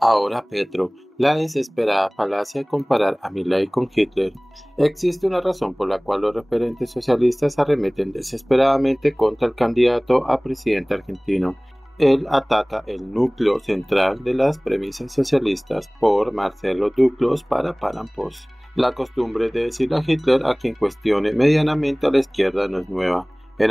Ahora Petro, la desesperada falacia de comparar a Milley con Hitler. Existe una razón por la cual los referentes socialistas arremeten desesperadamente contra el candidato a presidente argentino. Él ataca el núcleo central de las premisas socialistas por Marcelo Duclos para Parampos. La costumbre de decir a Hitler a quien cuestione medianamente a la izquierda no es nueva. En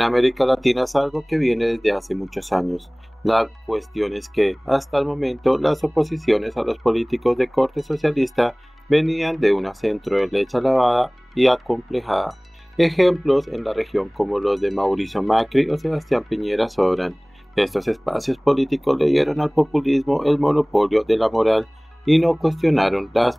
América Latina es algo que viene desde hace muchos años. La cuestión es que, hasta el momento, las oposiciones a los políticos de corte socialista venían de una centro derecha lavada y acomplejada. Ejemplos en la región como los de Mauricio Macri o Sebastián Piñera sobran. Estos espacios políticos le dieron al populismo el monopolio de la moral y no cuestionaron las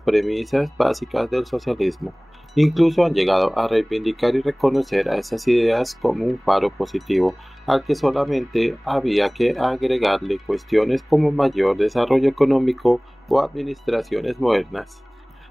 premisas básicas del socialismo. Incluso han llegado a reivindicar y reconocer a esas ideas como un faro positivo, al que solamente había que agregarle cuestiones como mayor desarrollo económico o administraciones modernas.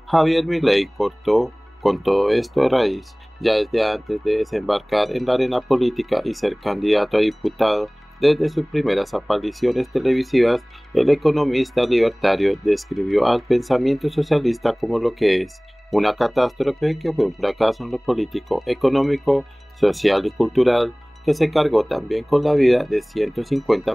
Javier Milei cortó con todo esto de raíz, ya desde antes de desembarcar en la arena política y ser candidato a diputado, desde sus primeras apariciones televisivas, el economista libertario describió al pensamiento socialista como lo que es, una catástrofe que fue un fracaso en lo político, económico, social y cultural, que se cargó también con la vida de 150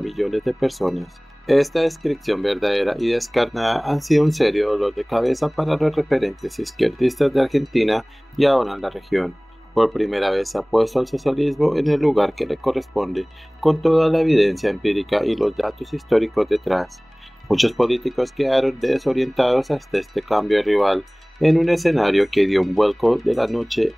millones de personas. Esta descripción verdadera y descarnada han sido un serio dolor de cabeza para los referentes izquierdistas de Argentina y ahora en la región. Por primera vez se ha puesto al socialismo en el lugar que le corresponde, con toda la evidencia empírica y los datos históricos detrás. Muchos políticos quedaron desorientados hasta este cambio rival en un escenario que dio un vuelco de la noche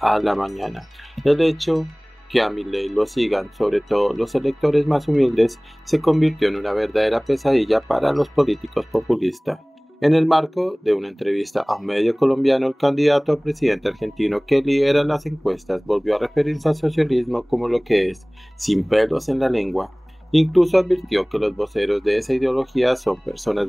a la mañana. El hecho que a Milley lo sigan, sobre todo los electores más humildes, se convirtió en una verdadera pesadilla para los políticos populistas. En el marco de una entrevista a un medio colombiano, el candidato a presidente argentino que lidera las encuestas volvió a referirse al socialismo como lo que es, sin pelos en la lengua, Incluso advirtió que los voceros de esa ideología son personas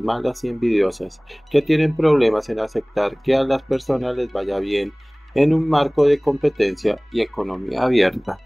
malas y envidiosas, que tienen problemas en aceptar que a las personas les vaya bien en un marco de competencia y economía abierta.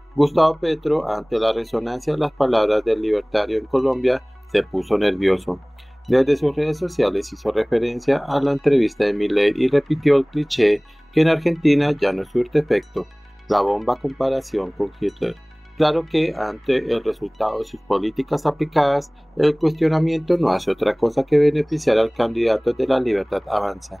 Gustavo Petro, ante la resonancia de las palabras del libertario en Colombia, se puso nervioso. Desde sus redes sociales hizo referencia a la entrevista de Millet y repitió el cliché que en Argentina ya no surte efecto, la bomba comparación con Hitler. Claro que ante el resultado de sus políticas aplicadas, el cuestionamiento no hace otra cosa que beneficiar al candidato de la libertad avanza,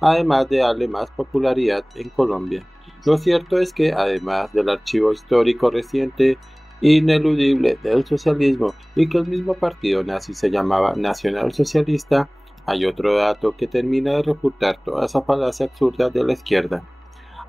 además de darle más popularidad en Colombia. Lo cierto es que además del archivo histórico reciente ineludible del socialismo y que el mismo partido nazi se llamaba Nacional Socialista, hay otro dato que termina de refutar toda esa falacia absurda de la izquierda.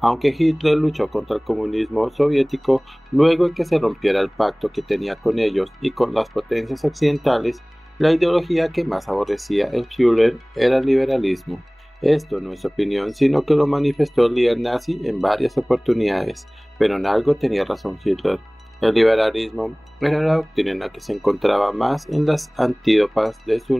Aunque Hitler luchó contra el comunismo soviético luego de que se rompiera el pacto que tenía con ellos y con las potencias occidentales, la ideología que más aborrecía el Führer era el liberalismo. Esto no es opinión, sino que lo manifestó el líder nazi en varias oportunidades, pero en algo tenía razón Hitler. El liberalismo era la doctrina que se encontraba más en las antídopas de su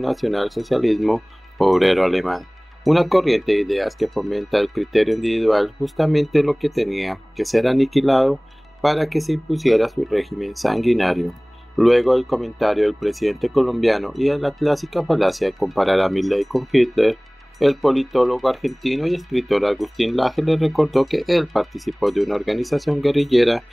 nacionalsocialismo obrero alemán. Una corriente de ideas que fomenta el criterio individual, justamente lo que tenía que ser aniquilado para que se impusiera su régimen sanguinario. Luego del comentario del presidente colombiano y de la clásica falacia de comparar a Milley con Hitler, el politólogo argentino y escritor Agustín Laje le recordó que él participó de una organización guerrillera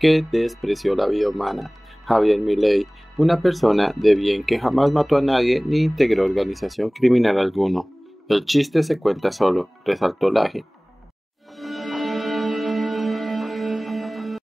que despreció la vida humana. Javier Milley, una persona de bien que jamás mató a nadie ni integró organización criminal alguno. El chiste se cuenta solo, resaltó Laje.